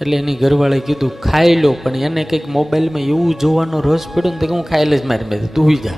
એટલે એની ઘરવાળાએ કીધું, ખાઈ લો. પણ એને કંઈક મોબાઈલમાં એવું જોવાનો રસ પડ્યો ને તો હું ખાઈ લઈશ મારી મેં. તું જા.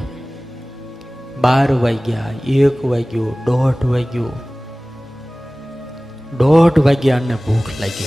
બાર વાગ્યા, એક વાગ્યો, દોઢ વાગ્યો. દોઢ વાગ્યા અને ભૂખ લાગી.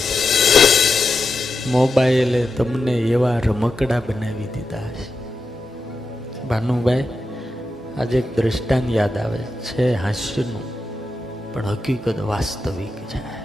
મોબાઈલે તમને એવા રમકડા બનાવી દીધા છે. ભાનુભાઈ, આજે એક દ્રષ્ટાંત યાદ આવે છે હાસ્યનું, પણ હકીકત વાસ્તવિક છે.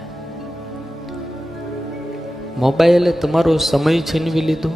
મોબાઈલે તમારો સમય છીનવી લીધો?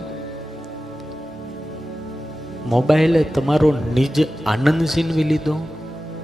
મોબાઈલે તમારો નિજ આનંદ છીનવી લીધો?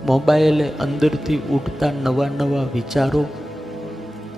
મોબાઈલે અંદરથી ઉઠતા નવા નવા વિચારો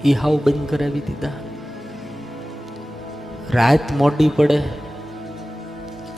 એ હાવ બંધ કરાવી દીધા? રાત મોડી પડે,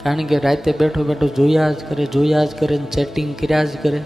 કારણ કે રાતે બેઠો બેઠો જોયા જ કરે, જોયા જ કરે ચેટિંગ કર્યા જ કરે.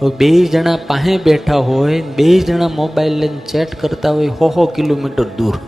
હવે બે જણા પાસે બેઠા હોય, બે જણા મોબાઈલ લઈને ચેટ કરતા હોય, હો હો, કિલોમીટર દૂર.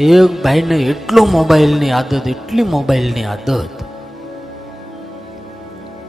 એક ભાઈને એટલો મોબાઈલની આદત, એટલી મોબાઈલની આદત.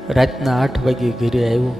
રાતના આઠ વાગે ઘરે આવ્યો.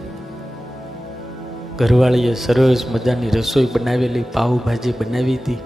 ઘરવાળીએ સરસ મજાની રસોઈ બનાવેલી, પાઉભાજી બનાવી હતી.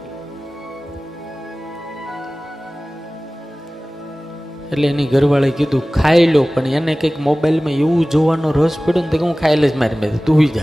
એટલે એની ઘરવાળાએ કીધું, ખાઈ લો. પણ એને કંઈક મોબાઈલમાં એવું જોવાનો રસ પડ્યો ને તો હું ખાઈ લઈશ મારી મેં. તું જા.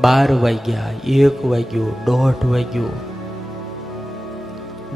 બાર વાગ્યા, એક વાગ્યો, દોઢ વાગ્યો.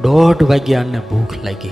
દોઢ વાગ્યા અને ભૂખ લાગી.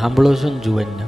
સાંભળો છો ને જુવાનને?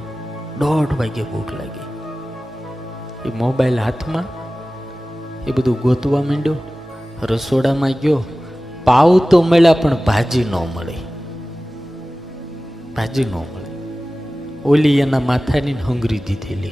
દોઢ વાગે ભૂખ લાગી. એ મોબાઈલ હાથમાં, એ બધું ગોતવા માંડ્યો, રસોડામાં ગયો પાવ તો મળ્યા પણ ભાજી ન મળે. ભાજી ન મળે. ઓલી એના માથાની હંગરી દીધેલી.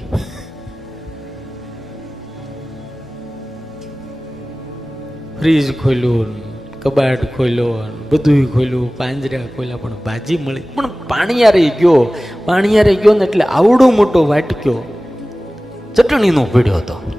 ફ્રીજ ખોલ્યું કબાટ ખોલ્યો બધું ખોલ્યું, પાંજરા ખોલ્યા, પણ ભાજી મળી. પણ પાણીયારે ગયો પાણીયારે ગયો ને એટલે આવડો મોટો વાટક્યો. ચટણીનો પીડ્યો હતો.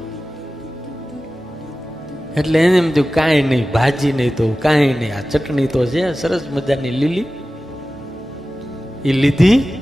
એટલે એને એમ થયું, કાંઈ નહીં, ભાજી નહીં તો, કાંઈ નહીં, આ ચટણી તો છે, સરસ મજાની લીલી. એ લીધી,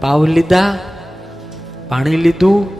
પાવ લીધા, પાણી લીધું,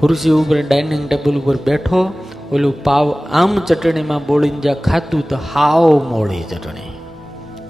ખુરશી ઉપર ડાઇનિંગ ટેબલ ઉપર બેઠો, ઓલું પાવ આમ ચટણીમાં બોળીને જ્યાં ખાતું તો હાવ મોળી ચટણી.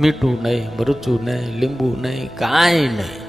મીઠું નહીં, મરચું નહીં, લીંબુ નહીં, કાંઈ નહીં.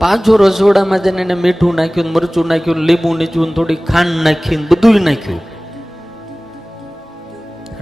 પાછો રસોડામાં જઈને એને મીઠું નાખ્યું, મરચું નાખ્યું, લીંબુ નીચું, થોડી ખાંડ નાખી બધું નાખ્યું.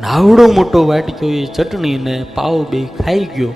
આવડો મોટો વાટક્યો એ ચટણીને પાવ બે ખાઈ ગયો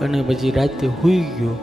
અને પછી રાતે હુઈ ગયો.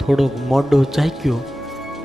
થોડોક મોડો જાગ્યો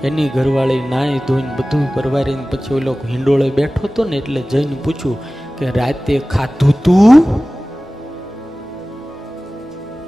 એની ઘરવાળી નાઈ ધોઈને બધું પરવારીને પછી ઓલો હિંડોળે બેઠો હતો ને એટલે જઈને પૂછ્યું કે રાતે ખાધું તું?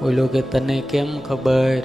ઓલો કે તને કેમ ખબર?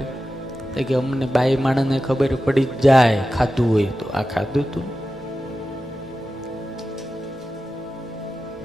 તો કે અમને બાઈ માણસને ખબર પડી જાય, ખાધું હોય તો. આ ખાધું તું?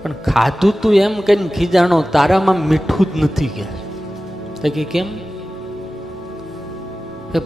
પણ ખાધું તું એમ કઈ ખીજાણો તારામાં મીઠું જ નથી કે. તો કે કેમ?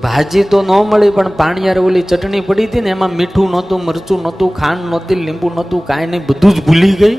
ભાજી તો ન મળી, પણ પાણીયાર ઓલી ચટણી પડી હતી ને, એમાં મીઠું નહોતું, મરચું નહોતું, ખાંડ નહોતી, લીંબુ નહોતું, કાંઈ નહીં, બધું જ ભૂલી ગઈ.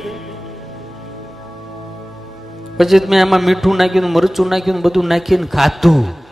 પછી મેં એમાં મીઠું નાખ્યું મરચું નાખ્યું બધું નાખીને ખાધું.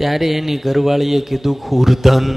ત્યારે એની ઘરવાળીએ કીધું, ખુરધન,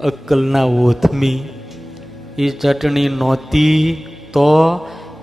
અક્કલના ઓથમી એ ચટણી નહોતી તો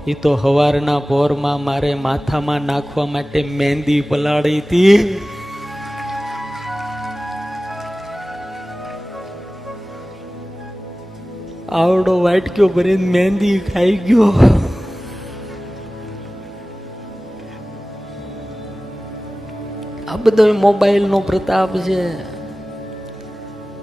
એ તો હવારના પોરમાં મારે માથામાં નાખવા માટે મહેંદી પલાળી હતી આવડો વાટક્યો ભરીને મહેંદી ખાઈ ગયો. બધો મોબાઈલનો પ્રતાપ છે.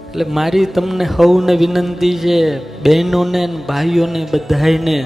એટલે મારી તમને હવને વિનંતી છે, બહેનોને ભાઈઓને બધાને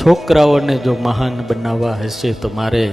છોકરાઓને જો મહાન બનાવવા હશે તમારે,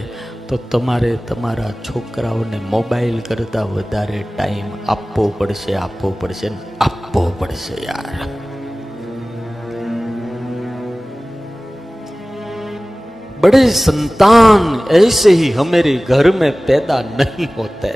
તો તમારે તમારા છોકરાઓને મોબાઈલ કરતાં વધારે ટાઈમ આપવો પડશે આપવો પડશે આપવો પડશે યાર. बड़े संतान ऐसे ही हमारे घर में पैदा नहीं होते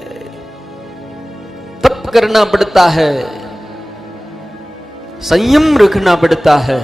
तप करना पड़ता है संयम रखना पड़ता है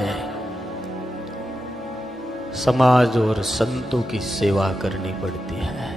समाज और संतों की सेवा करनी पड़ती है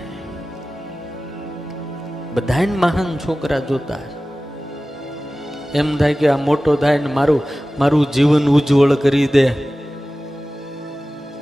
બધાને મહાન છોકરા જોતા હશે. એમ થાય કે આ મોટો થાય ને મારું મારું જીવન ઉજ્જવળ કરી દે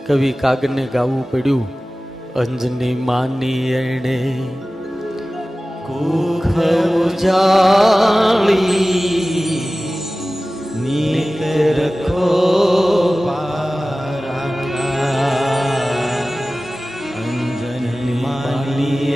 કવિ કાગને ગાવું પડ્યું અંજની માની એણે. કુખ ઉજાળી રખો અંજની માની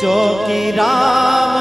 जो कि राम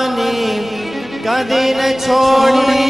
कदी न छोड़ी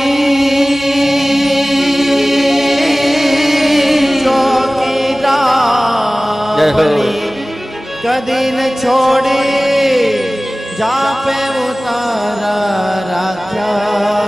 जो कि राम कदी न छोड़ी जा पे उतारा राख्या।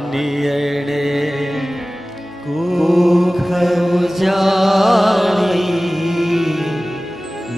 માની એણે કુખ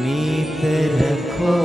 નીત રખો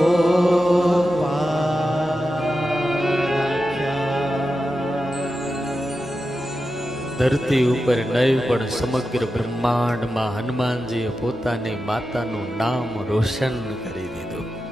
ધરતી ઉપર નહીં પણ સમગ્ર બ્રહ્માંડમાં હનુમાનજીએ પોતાની માતાનું નામ રોશન કરી દીધું.